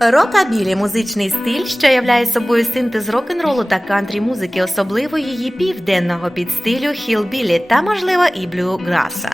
Рокабілі музичний стиль, що являє собою синтез рок-н-ролу та кантрі музики, особливо її південного підстилю хілбілі та, можливо, і блюграса.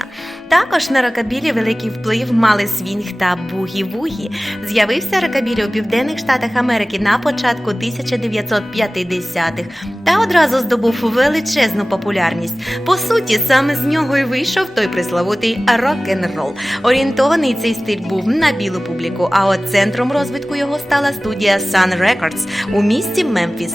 Також на рокабілі великий вплив мали свінг та бугі-вугі. З'явився рокабілі у південних штатах Америки на початку 1950-х та одразу здобув величезну популярність. По суті, саме з нього і вийшов той приславутий рок-н-рол. Орієнтований цей стиль був на білу публіку, а от центром розвитку його стала студія Sun Records у місті Мемфіс,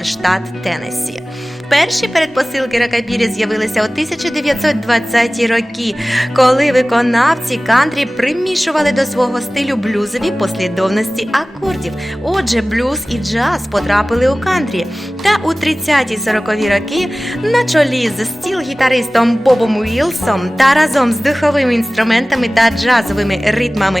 штат Теннессі. Перші передпосилки рокабілі з'явилися у 1920-ті роки, коли виконавці кантрі примішували до свого стилю блюзові послідовності акордів. Отже, блюз і джаз потрапили у кантрі. Та у 30-40-ві роки на чолі з стіл-гітаристом Бобом Уілсом та разом з духовими інструментами та джазовими ритмами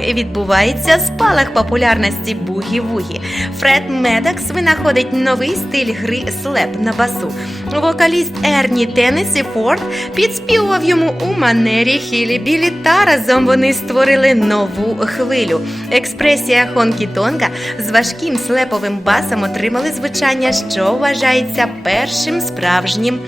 відбувається спалах популярності бугі-вугі. Фред Медакс винаходить новий стиль гри слеп на басу. Вокаліст Ерні Теннесі Форд підспівував йому у манері Хілі Білі, та разом вони створили нову хвилю. Експресія Хонкі Тонга з важким слеповим басом отримали звучання, що вважається першим справжнім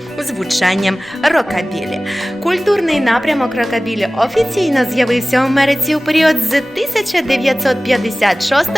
звучанням рокабілі. Культурний напрямок рокабілі офіційно з'явився в Америці у період з 1956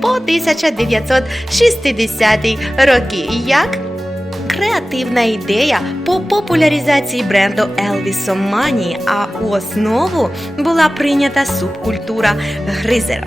по 1960 роки. Як креативна ідея по популяризації бренду Елвісоманії, а у основу була прийнята субкультура гризерів.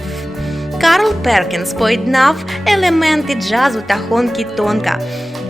Карл Перкінс поєднав елементи джазу та хонкі тонка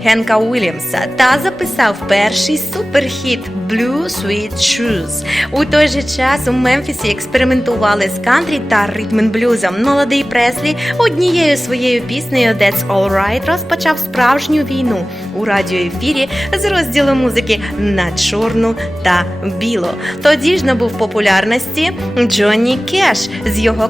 Генка Уільямса та записав перший суперхіт Blue Sweet Shoes. У той же час у Мемфісі експериментували з кантрі та ритм блюзом. Молодий Преслі однією своєю піснею That's Alright розпочав справжню війну у радіоефірі з розділу музики на чорну та білу. Тоді ж набув популярності Джонні Кеш з його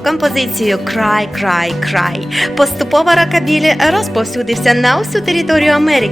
композицією Cry, Cry, Cry. Поступово рокабілі розповсюдився на усю територію Америки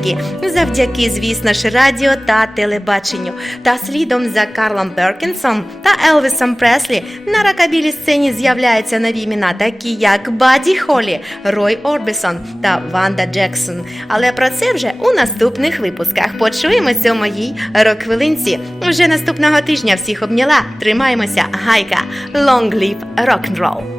завдяки, звісно ж, радіо та телебаченню. Та слідом за Карлом Перкінсом та Елвісом Преслі на рокабілі сцені з'являються нові імена, такі як Баді Холі, Рой Орбісон та Ванда Джексон. Але про це вже у наступних випусках. Почуємося у моїй рок-хвилинці. Вже наступного тижня всіх обняла. Тримаємося, гайка. Long live rock'n'roll!